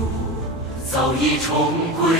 处早已重归，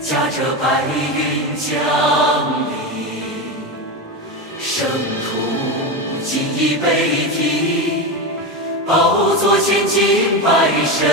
驾着白云降临。圣徒今已被提，宝座前敬拜神。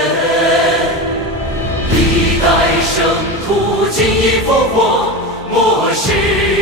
历代圣徒今已复活，末世。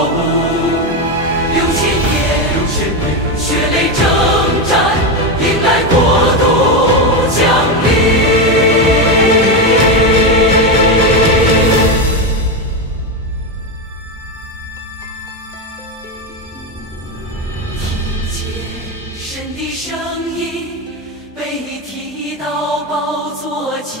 到宝座前，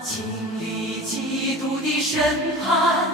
经历基督的审判，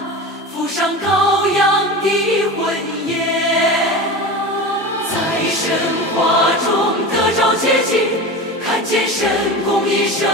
服上羔羊的婚在神话中得着洁净，看见神功的圣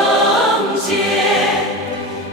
洁，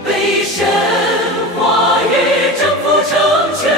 被神话语征服成全，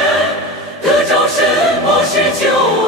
得着神不是救。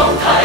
감 사.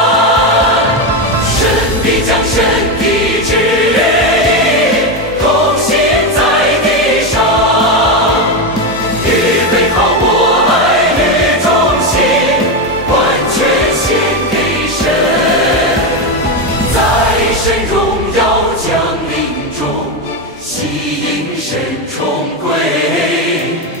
真重归。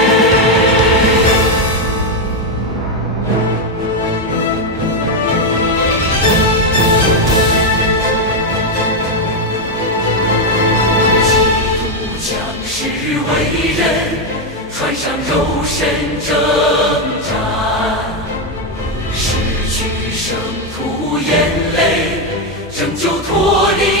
挣脱眼泪拯救脱离